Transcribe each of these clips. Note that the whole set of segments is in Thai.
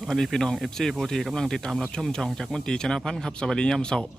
สวัสดีพี่น้อง FC โพธีกำลังติดตามรับชมช่องจากมนตรีชนะพันธ์ครับ สวัสดีย่ำเสาร์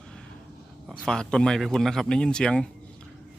ฝากต้นไม้ไปพุ่นนะครับได้ยินเสียง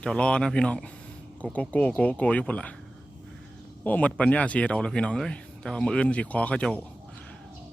เจ้ารอนะพี่น้องโกโก้โกโก้โกอยู่พุ่นละโอ้หมดปัญญาเสียเอาแล้วพี่น้องเอ้ยแต่ว่ามืออื่นสิขอเขาเจ้า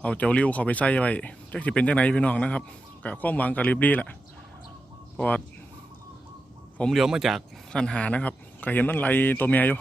เอาเจ้าริ้วเขาไปใส่ไว้จักสิเป็นจังไหนพี่น้องนะครับกับความหวังกับรีบดีแหละเพราะผมเลี้ยวมาจากสันหานะครับ ก็เห็นมันไล่ตัวเมียอยู่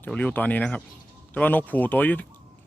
เจ้าริ้วตอนนี้นะครับ แต่ว่านกผูตัวยู่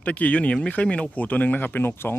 ตะกี้อยู่นี่มันไม่เคยมีนกผูตัวหนึ่งนะครับ เป็นนกสอง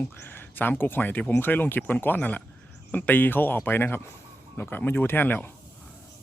สามกุกหอยที่ผมเคยลงคลิปก้อนๆนั่นแหละมันตีเขาออกไปนะครับแล้วก็มาอยู่แท่นแล้ว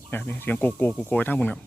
เนี่ยนี่เสียงโกโกโกโกทั้งหมดครับ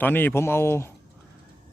ตอนนี้ผมเอา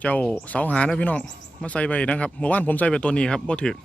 เจ้าเสาหานะพี่น้องมาใส่ไปนะครับเมื่อวานผมใส่ไปตัวนี้ครับบ่ถึก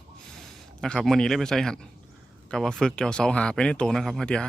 นะครับมื่อนี้เลยไปใส่หันกับว่าฝึกเจ้าเสาหาไปในตัวนะครับเดี๋ยว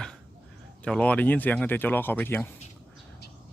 เจ้ารอได้ยินเสียงเดี๋ยวเจ้ารอเขาไปเถียง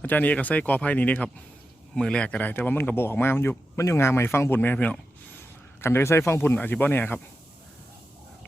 อาจารย์นี้ก็ใส่กอไผ่นี่นี่ครับมือแรกก็ได้ แต่ว่ามันก็บออกมา มันอยู่ มันอยู่งาใหม่ฟังบุญไหมครับพี่น้องกันได้ใส่ฟังบุญอาจจะบ่เนี่ยครับ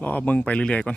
รอเบิ่งไปเรื่อยๆก่อน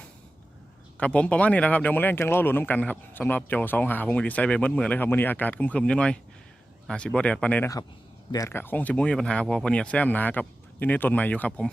ครับผมประมาณนี้นะครับเดี๋ยวมาแรงแกงรอหลุนน้ำกันครับสำหรับเจ้าเสาหาผมดีใส่ไปเมื่อเมื่อเลยครับวันนี้อากาศคึมๆจังหน่อยอาสิบ่แดดปานใดนะครับแดดก็คงสิบ่มีปัญหาพอพอเนียดแซมหนากับอยู่ในต้นไม้อยู่ครับผม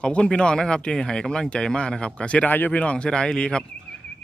ขอบคุณพี่น้องนะครับ ที่ให้กำลังใจมากนะครับก็เสียดายอยู่พี่น้องเสียดายลีครับ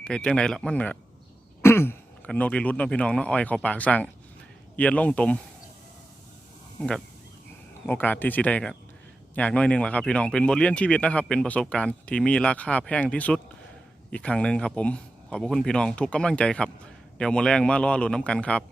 เกิดจังไดละมันก็ กันนกดีรุดเนาะพี่น้องเนาะอ้อยเขาปากสั่งเอียนลงตมมันกับโอกาสที่สิได้กันอยากน้อยหนึงแหละครับพี่น้องเป็นบทเรียนชีวิตนะครับ เป็นประสบการณ์ที่มีราคาแพงที่สุดอีกครั้งหนึ่งครับ ผมขอบคุณพี่น้องทุกกำลังใจครับ เดี๋ยวโมอแรงมาล่อหลุนน้ำกันครับ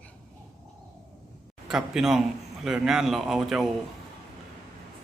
ครับพี่น้องเลิกงานเราเอาเจ้า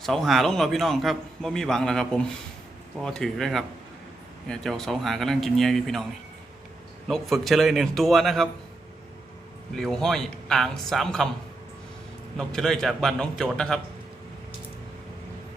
เสาหาลงเราพี่น้องครับว่ามีหวังแล้วครับ ผมก็ถือเลยครับเนี่ยเจ้าเสาหากำลังกินเงี้ยพี่น้องนี่ นกฝึกเฉลยหนึ่งตัวนะครับเหลียวห้อยอ่างสามคำนกเฉลยจากบ้านน้องโจดนะครับ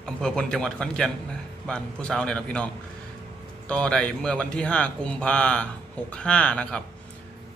อำเภอพลจังหวัดขอนแก่นนะบ้านผู้สาวเนี่ยนะพี่น้องต่อใดเมื่อวันที่ 5 กุมภาหกห้านะครับ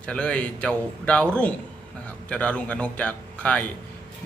เฉลยเจ้าดาวรุ่งนะครับเจ้าดาวรุ่งกับนกจากค่าย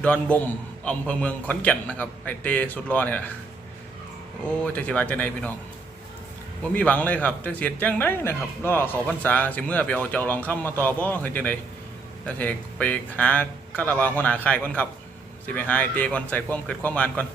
ดอนบมอำเภอเมืองขอนแก่นนะครับไอเตสุดรอเนี่ยโอ้ใจสิบาจะไหนพี่น้อง ว่ามีหวังเลยครับจะเสียจังได้นะครับรอเขาพรรษาสิเมื่อไปเอาเจ้าลองคำมาต่อบ่เห็นจังไดแล้วเสกไปหาคาราวาหัวหน้าค่ายก่อนครับสิไปหาไอเตก่อนใส่ความเกิดความมานก่อน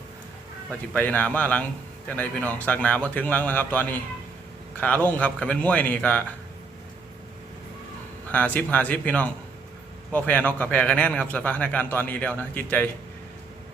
ว่าสิไปหนามาหลังจังไดพี่น้องสักหนาบ่ถึงหลังนะครับ ตอนนี้ขาลงครับขันเป็นมวยนี่ก็หาซิบหาซิบพี่น้องว่าแพ้นอกกับแพ้คะแนนครับสถานการตอนนี้แล้วนะจิตใจ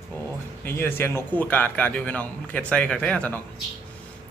โอ้ยนี่ยินเสียงนกคู่กาดกาดอยู่พี่น้องมันเข็ดใส่ขักแท้สนอง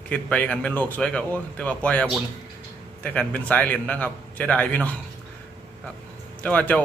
คิดไปกันเป็นโลกสวยกับโอ้แต่ว่าปล่อยอาบุญ แต่กันเป็นสายเหรียญนะครับเสียดายพี่น้องครับแต่ว่าเจ้า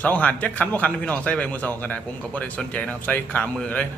เสาหันแจ็คขันว่าขันพี่น้องใส่ใบมือเสากันได้ผมก็บ่ได้สนใจนะครับใส่ขามมือเลย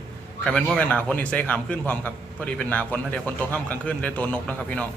ใครเป็นว่าเป็นหนาฝนนี่ใส่ขามขึ้นพร้อมครับพอดีเป็นหนาฝนนะเดี๋ยวฝนตกข้ามกลางคืนได้ตัวนกนะครับพี่น้อง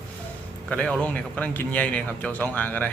ก็เลยเอาลงเนี่ยครับกำลังกินใยเนี่ยครับเจ้าสองหางก็ได้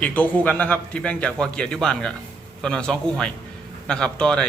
อีกตัวคู่กันนะครับ ที่แบ่งจากควาเกียรติยู่บ้านกับตัวนั้นสองคู่หอยนะครับต่อได้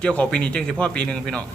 เกี่ยวขอปีนี้จึงสิพ่อปีหนึ่งพี่น้อง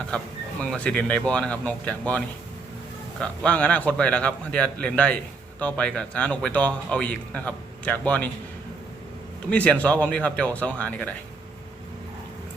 นะครับมึงมาสิเรียนไดบอนะครับ นกจากบ่อนี่ก็ว่างอนาคตไปแล้วครับเดี๋ยวเรียนได้ต่อไปกับหานกไปต่อเอาอีกนะครับ จากบ่อนี่ต้องมีเสียนซอผมนี่ครับเจ้าเสาหานี่ก็ได้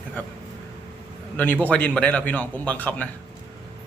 นะครับเดี๋ยวนี้พวกคอยดินมาได้แล้วพี่น้องผมบังคับนะ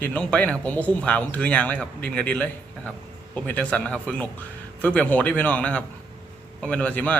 ดินลงไปนะครับผมบ่คุ้มผาผมถือยางเลยครับดินกับดินเลยนะครับผมเห็นจังสันนะครับฝึกนกฝึกเปลี่ยมโหดที่พี่น้องนะครับว่าเป็นวาสิมา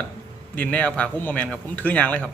ดินแน่อผาคุ้มโมเมนต์ครับผมถือยางเลยครับ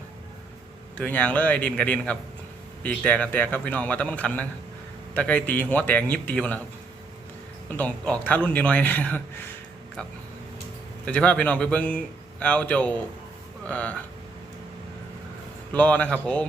ถือยางเลยดินกับดินครับ ปีกแตกกับแตกครับพี่น้องว่าแต่มันขันนะตะไคร้ตีหัวแตกยิบตีหมดแล้วครับ มันต้องออกท่ารุ่นจังหน่อยนะครับแต่จะพาพี่น้องไปเบิ่งเอาเจ้าเอ่อนะครับผม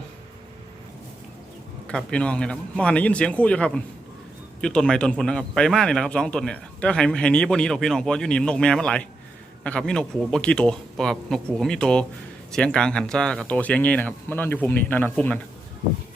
ครับพี่น้องนี่นะมอหันได้ยินเสียงคู่อยู่ครับอยู่ต้นไม้ต้นพุ่นนะครับไปมานี่แหละครับสองต้นเนี่ยแต่ไห้ไห้นี้บ่หนี้ดอกพี่น้องเพราะอยู่นี่นกแม่มันไหลนะครับมีนกผูบ่กี่ตัวเพระครับนกผูก็มีตัว เสียงกลางหันซ่ากับตัวเสียงเงี้นะครับมันนอนอยู่พุ่มนี่นั่นนั่นพุ่มนั่น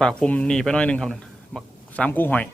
ฝากพุ่มนี่ไปน้อยนึงครับนั่นบักสามกู้หอย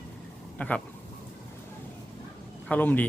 นะครับข้าร่มดี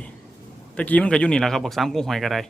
ตะกี้มันก็อยู่นี่แหละครับบักสามกู้หอยก็ได้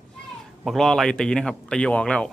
บักล่ออะไรตีนะครับตีออกแล้ว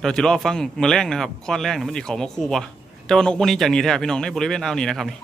เดี๋ยวจะรอฟังมือแรงนะครับค้อนแรงเนี่ยมันจะเขามาคู่บ่แต่ว่านกพวกนี้จากนี้แท้พี่น้องในบริเวณอ่าวนี่นะครับนี่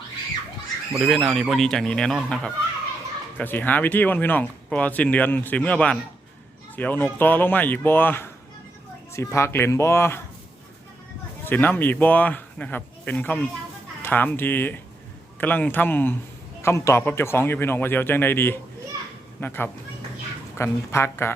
บริเวณอ่าวนี่พวกนี้จากนี้แน่นอนนะครับก็สิหาวิธีก่อนพี่น้องเพราะว่าสิ้นเดือนสิเมื่อบ้านเสียวนกต่อลงมาอีกบ่ สีพักเล่นบอสีน้ำอีกบอนะครับ เป็นคำถามที่กำลังทำคำตอบกับเจ้าของอยู่พี่น้องว่าจะเอาจังใดดีนะครับกันพักกะ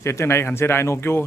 เสร็จจังไหนขันเสียดายนกอยู่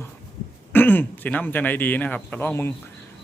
สิน้ำจังไหนดีนะครับก็ลองมึง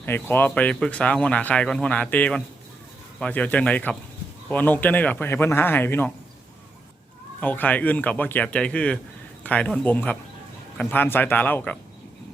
ให้ขอไปปรึกษาหัวหน้าค่ายก่อนหัวหน้าเต้ก่อนว่าเสียวจังไหนครับเพราะว่านกจังไหนกับให้เพิ่นหาให้พี่น้องเอาค่ายอื่นกับว่าเกียบใจคือค่ายดอนบ่มครับกันผ่านสายตาเล่ากับ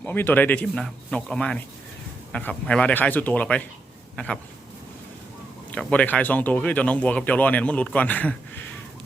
ว่ามีตัวใดได้ทิมนะนกเอามานี่นะครับให้ว่าได้ขายสุดตัวเราไปนะครับกับบ่ได้ขายสองตัวคือเจ้าน้องบัวกับเจ้ารอเนี่ยมันหลุดก่อน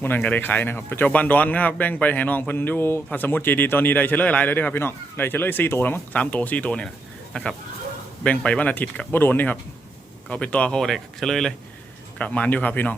มันนั้นก็ได้ขายนะครับเจ้าบันดอนนะครับแบ่งไปให้น้องเพิ่นอยู่พัสมุทรเจดีตอนนี้ได้เฉลยหลายเลยด้อครับพี่น้องได้เฉลยสี่ตัวแล้วมั้งสามตัวสี่ตัวเนี่ยนะนะครับแบ่งไปวันอาทิตย์กับบ่โดนนี่ครับเขาไปต่อเขาได้เฉลยเลยกับมันอยู่ครับพี่น้อง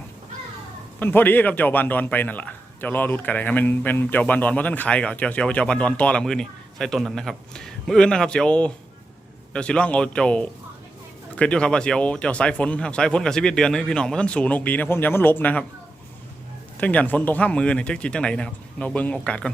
มันพอดีกับเจ้าบันดอนไปนั่นแหละ เจ้ารอรุดกันเลยครับเป็นเป็นเจ้าบันดอนว่าท่านขายกับเจ้าเสียวเจ้าบันดอนต่อละมือนี่ใส่ต้นนั้นนะครับมืออื่นนะครับเสียวเดี๋ยวสิล่องเอาเจ้าคิดอยู่ครับว่าเสียวเจ้าสายฝนครับสายฝนกับสิบเอ็ดเดือนนึงพี่น้องว่าท่านสูนกดีนะผมอย่ามันลบนะครับทั้งยันฝนตรงข้ามมือเนี่ยจักจีจังไหนนะครับเราเบิ่งโอกาสก่อน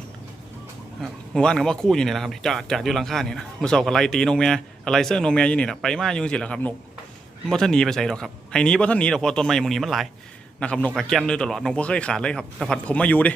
ครับเมื่อวานก็ว่าคู่อยู่นี่แหละครับนี่าดจาอยู่หลังคานี่นะมือสาร์ก็ไล่ตีนงเมียอะไรเสื้อนงเมียอยู่นี่นะไปมาอยู่สิแหละครับนกบ่ท่านหนีไปใส่หรอกครับให้นีบ่ท่านหนีดอกเพราะต้นไม้หมึงนี้มันหลาย นะครับนกกะแก้นด้วยตลอดนกบ่เคยขาดเลยครับแต่ผัดผมมาอยู่ด้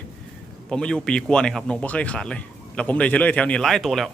ผมมาอยู่ปีกัว่านี่ครับนกบ่เคยขาดเลย แล้วผมได้เฉลยแถวนี้หลายตัวแล้ว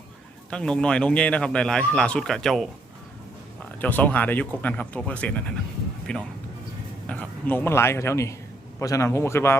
ทั้งนกน้อยนกใหญ่นะครับหลายล่าสุดกับเจ้าเจ้าสองหาได้ยุกกกนั่นครับตัวเพื่อเสียนั่นนะพี่น้องนะครับนกมันหลายกับแถวนี้ เพราะฉะนั้นผมก็คิดว่า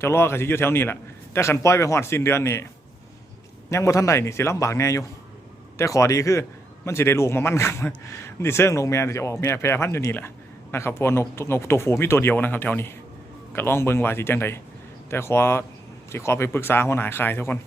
จะรอขาสิอยู่แถวนี้แหละแต่ขันปล่อยไปหอดสิ้นเดือนนี่ยังบ่ทันใดนี่สิลำบากแน่อยู่แต่ขอดีคือมันสิได้ลูกมามั่นครับนสิเสื่องนกแม่นี่จะออกแม่แพร่พันอยู่นี่แหละ นะครับเพราะว่านกนกตัวผูมีตัวเดียวนะครับแถวนี้ก็ลองเบิงว่าสิจังใดแต่ขอสิขอไปปรึกษาหัวหน้าค่ายทุกคน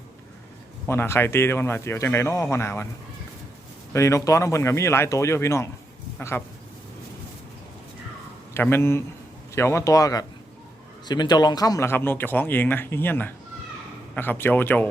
หัวหน้าค่ายตีทุกคนว่าเดี๋ยวจังใดเนาะหัวหน้าวันตอนนี้นกตัวน้ำพิ่นก็มีหลายตัวเยอะพี่น้องนะครับก็เป็นเสียวมาตัวกับสิเป็นเจ้าลองค่ำล่ะครับนกเจ้าของเองนะเฮี้ยนนะนะครับเจ้าเจ้า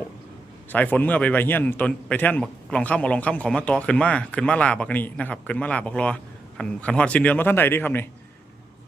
สายฝนเมื่อไปไวเฮี้ยนตนไปแท่นบักลองค่ำเอาลองค่ำของมาต่อขึ้นมาขึ้นมาลาบักนี่นะครับขึ้นมาลาบักรอ ขันขันฮอดสิ้นเดือนมาท่านใดดีครับนี่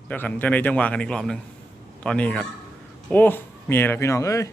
เดี๋ยวขันจะในจังหวะกันอีกรอบหนึ่งตอนนี้ครับ โอ้เมียแล้วพี่น้องเอ้ย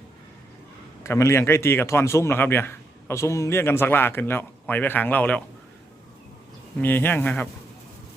กันมันเลี้ยงใกล้ตีกับทอนซุ้มแล้วครับเนี่ยเอาซุ้มเลี้ยงกันสักลาขึ้นแล้วหอยไปขางเราแล้ว เมียแห้งนะครับ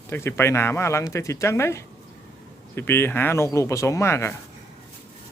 จักสิไปหนามาหลังจักสิจังได้สิปีหานกลูกผสมมากอะ่ะ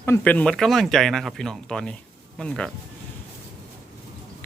มันเป็นเหมือนกำลังใจนะครับ พี่น้องตอนนี้ มันก็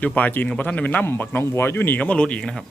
อยู่ป่าจีนกับท่านเป็นน้ำบักน้องบัวอยู่นีก็มาลุดอีกนะครับ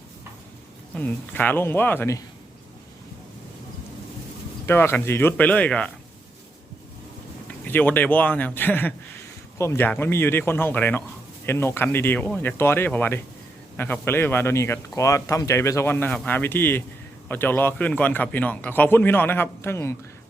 มันขาลงบ่าสินี่ แต่ว่าขันสียุดไปเลยกะที่อดได้บ่เนี่ยความอยากมันมีอยู่ที่คนห้องกันเลยเนาะเห็นนกคันดีๆโอ้อยากตัวได้เพราะว่าดินะครับก็เลยว่าเดี๋ยวนี้ก็ขอทำใจไปสักวันนะครับ หาวิธีเอาเจ้ารอขึ้นก่อนครับพี่น้องก็ขอบคุณพี่น้องนะครับทั้ง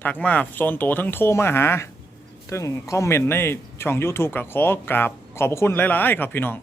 ทักมาโซนโตทั้งโทรมาหาทั้งคอมเมนต์ในช่อง YouTube กับขอกราบขอบพระคุณหลายๆครับพี่น้อง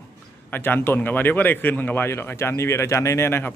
อาจารย์ตนกับว่าเดี๋ยวก็ได้คืนพิ่นกับว่าอยู่หรอกอาจารย์นิเวศอาจารย์แน่ๆนะครับ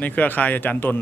ในเครือข่ายอาจารย์ตน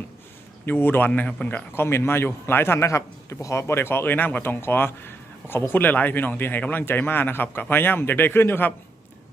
อยู่อุดอนนะครับเพิ่นก็คอมเมนต์มาอยู่หลายท่านนะครับเดี๋ยวขอบ่ได้ขอเอ่ยนามก็ต้องขอขอบพระคุณหลายๆพี่น้องที่ให้กำลังใจมากนะครับกับพยายามอยากได้ขึ้นอยู่ครับ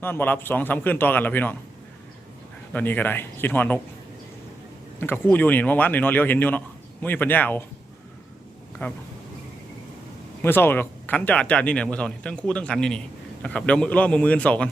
นอนบ่รับสองสามคืนต่อกันแล้วพี่น้องตอนนี้ก็ได้คิดฮอดนกมันก็คู่อยู่นี่มาวานนี่นาะเลี้ยวเห็นอยู่เนาะม่มีปัญญาเอาครับมือเศร้ากับขันจ่าจ่านี่เนี่ยมือเศร้านี่ทั้งคู่ทั้งขันอยู่นี่นะครับเดี๋ยวมือรอมือมือเศร้ากัน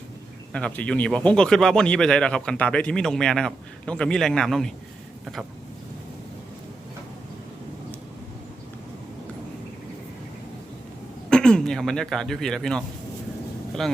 นะครับสิอยู่นี่บ่ผมก็คิดว่าบ่หนี้ไปใส่แล้วครับขันตาบได้ที่มีนงแม่นะครับแล้วมันก็มีแรงน้ำน้ำนี่นะครับ นี่ครับบรรยากาศอยู่พี่แล้วพี่น้องกำลัง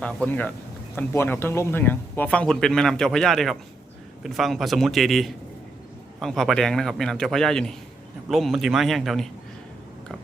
ฝ่าฝนกับพันปวนครับทั้งลมทั้งหยังว่าฟังผลเป็นแม่น้ำเจ้าพระยาเด้ครับ เป็นฟังพระสมุทรเจดีฟังพระประแดงนะครับแม่น้ำเจ้าพระยาอยู่นี่ล่มมันสีไมาแห้งแถวนี้ครับ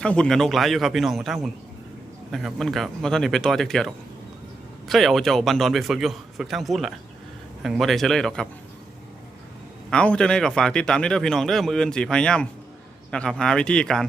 ทั้งหุ่นกับนกหลายอยู่ครับพี่น้องทั้งหุ่นนะครับ มันกับมาท่านนี่ไปต่อจากเทียดอก เคยเอาเจ้าบันดอนไปฝึกอยู่ฝึกทั้งพูดแหละแห่งบ่ได้เฉลยดอกครับ เอาจังไดก็ฝากติดตามนี่เด้อพี่น้องเด้อมืออื่นสีพยายามนะครับ หาวิธีการ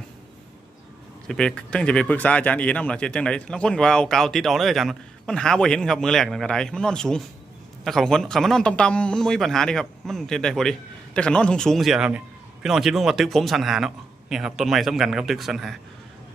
สิไปถึงสิไปปรึกษาอาจารย์เอน้ำหล่ะเจ็ดจังไดลางคนก็ว่าเอากาวติดเอาเลยอาจารย์มันหาบ่เห็นครับมือแรกนั่นก็ได้มันนอนสูงนะครับบางคนขันมันนอนต่ำๆมันบ่มีปัญหาดิครับมันเฮ็ดได้พอดีแต่ขันนอนสูงเสียครับเนี่ยพี่น้องคิดว่าตึกผมสันหาเนาะเนี่ยครับต้นไม้สำคัญครับตึกสันหา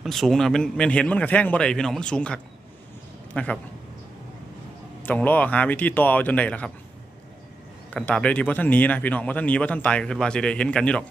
มันสูงนะครับเป็นเห็นมันกระแทงบ่ได้พี่น้องมันสูงคักนะครับต้องรอหาวิธีต่อเอาจนได้ละครับ กันตามได้ที่ว่าท่านนี้นะพี่น้องว่าท่านนี้ว่าท่านตายก็คือว่าสิได้เห็นกันอยู่ดอก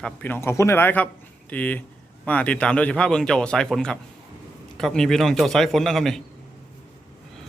ครับพี่น้องขอบคุณไลายครับ ที่มาติดตามด้วยสิภาพเบิงเจ้าสายฝนครับ ครับนี่พี่น้องเจ้าสายฝนนะครับนี่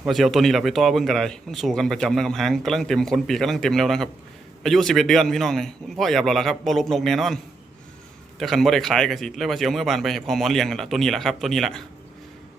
ว่าเสียวตัวนี้เราไปต่อเบิ้งกระไรมันสู่กันประจำนะครับหางกำลังเต็มขนปีกกำลังเต็มแล้วนะครับ อายุ 11 เดือนพี่น้องไงมันพ่อหยาบหรอละครับบ่ลบนกแน่นอนแต่ขันบ่ได้ขายกันสิเลยว่าเสียวเมื่อบานไปพอหมอนเลี้ยงกันละตัวนี้แหละครับตัวนี้แหละ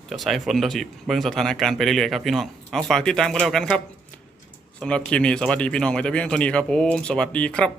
เจ้าสายฝนเราสิเบิ้งสถานการณ์ไปเรื่อยๆครับพี่น้องเอาฝากติดตามกันแล้วกันครับ สำหรับคลิปนี้สวัสดีพี่น้องไว้ต่เพียงเท่านี้ครับผม สวัสดีครับ